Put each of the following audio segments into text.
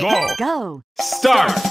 Go. Let's go. Start.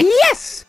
Yes.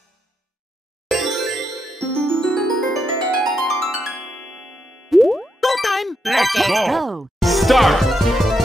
Go time! Let's go. Go. Start.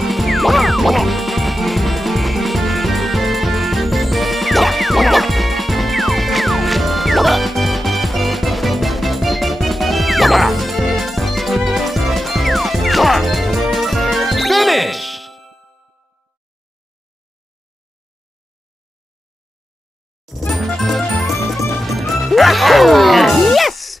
Yes!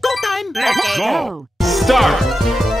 Go time! Let's Go. go. Start.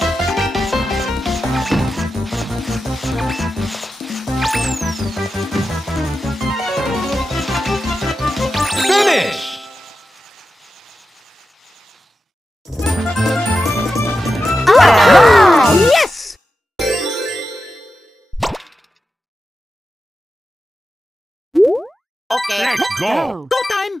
Go. Go. Go time!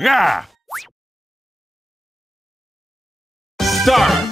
Yeah. Start.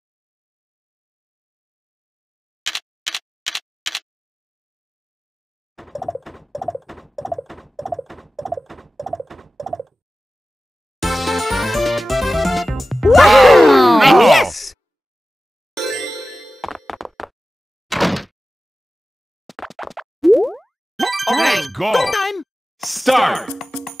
go. Go time. Start. Start.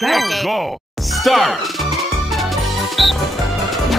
Go, Start.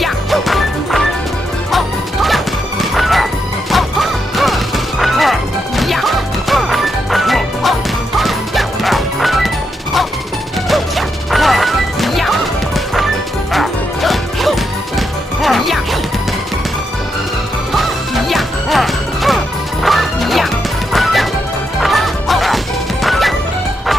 Yeah.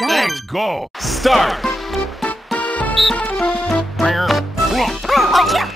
Let's go. Start. Oh, yeah.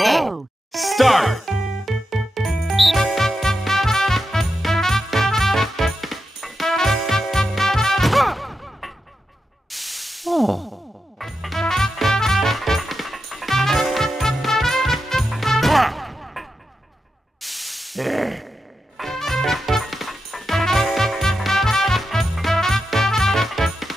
Go. Start.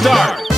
Start.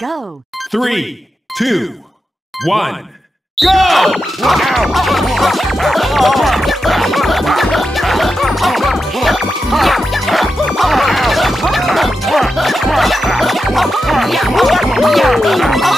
Go. Go. Three, two, one, go!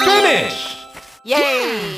Finish. Yay!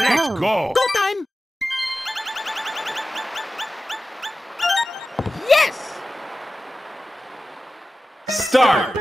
Let's Go. Go. Go time! Yes! Start.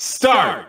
Start!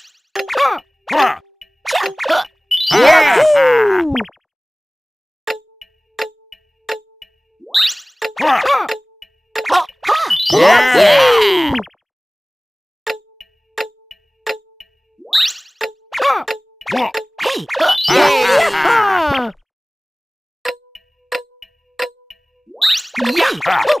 Yeah! Ah. Oh.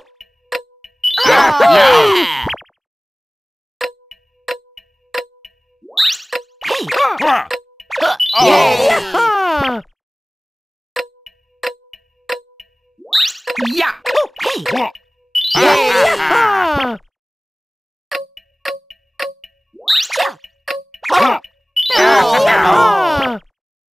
yeah. Oh,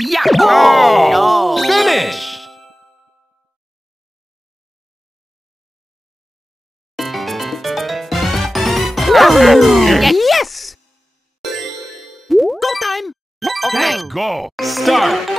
Yeah! Oh! No! Finish! Yes! Go time! Okay. Let's go! Start!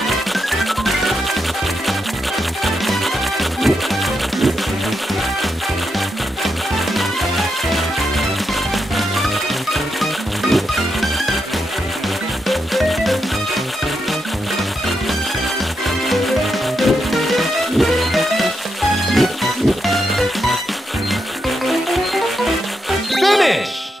fish!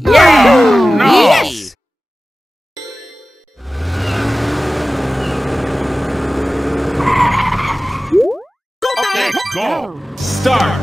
No. Yes! Okay, go! Start!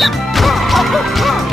으악! 으악! 으악!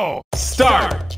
ball. Start!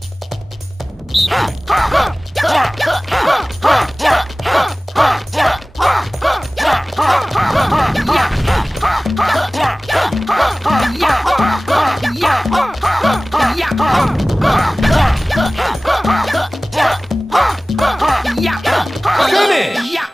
Finish!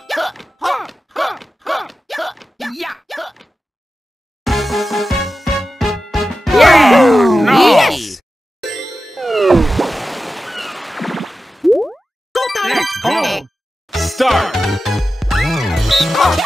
Yeah.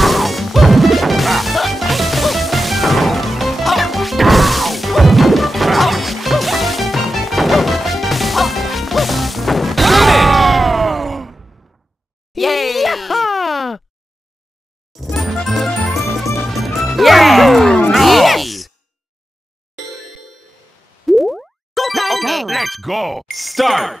Let's go. Start.